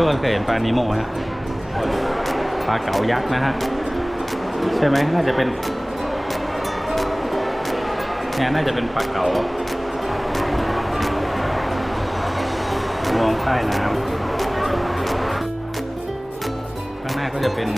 ทุกคนเคยเห็นปลานิโมไหมฮะปลาเก๋ายักษ์นะฮะ ใช่ไหมน่าจะเป็นเนี่ยน่าจะเป็นปลาเก๋ามองใต้น้ำข้างหน้าก็จะเป็น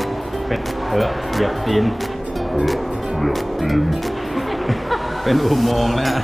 เป็นเออเหยียบตีนเป็นอุโมงค์นะฮะ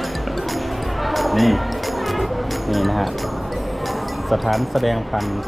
นี่ นี่นะฮะ สถานแสดงพันธุ์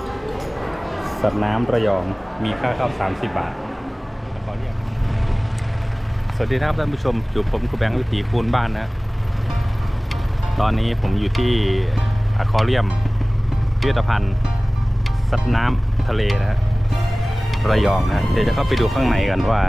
สัตว์น้ำระยองมีค่าเข้า 30 บาทขอเรียกสวัสดีครับท่านผู้ชมอยู่ผมครูแบงค์วิถีคูณบ้านนะ ตอนนี้ผมอยู่ที่อะคอเรียมพิพิธภัณฑ์สัตว์น้ำทะเลนะฮะระยองนะ เดี๋ยวจะเข้าไปดูข้างในกันว่า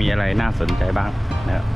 มีอะไรน่าสนใจบ้างนะครับ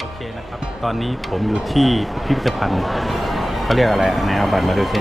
โอเคนะครับ ตอนนี้ผมอยู่ที่พิพิธภัณฑ์เขาเรียกอะไรอะไหนเอาบัตรมาดูสิ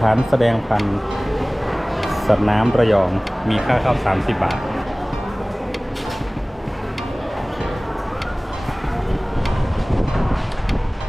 ถานแสดงพันธุ์สัตว์น้ำระยองมีค่าเข้า 30 บาท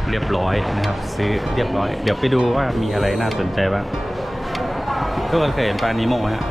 เรียบร้อยนะครับ ซื้อเรียบร้อย เดี๋ยวไปดูว่ามีอะไรน่าสนใจบ้างทุกคนเคยเห็นปลานิโมไหมฮะ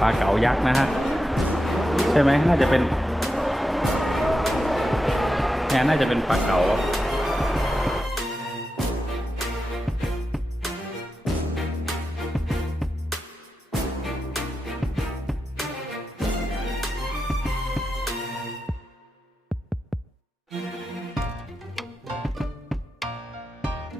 ปลาเก๋ายักษ์นะฮะ ใช่ไหมน่าจะเป็นแน่น่าจะเป็นปลาเก๋า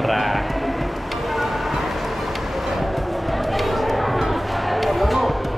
มีปลา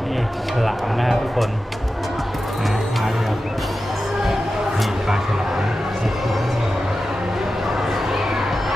นี่ฉลามนะครับทุกคนนะมาเลยครับนี่ปลาฉลาม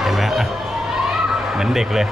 เห็นไหมอะเหมือนเด็กเลย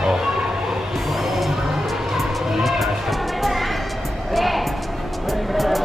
โอ้นี่ปลาฉลาม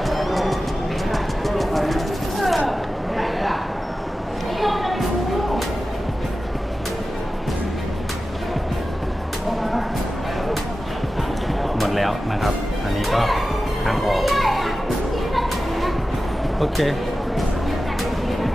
นะครับ อันนี้ก็ทางออก โอเค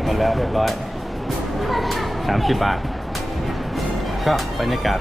หมดแล้วเรียบร้อย 30 บาท ก็บรรยากาศ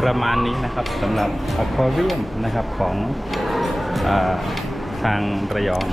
ประมาณนี้นะครับสำหรับอควาเรียมนะครับของอาทางระยอง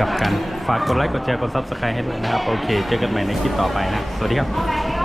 กับกัน ฝากกดไลค์ กดแชร์ กดซับสไครต์ให้ด้วยนะครับ โอเค เจอกันใหม่ในคลิปต่อไปนะ สวัสดีครับ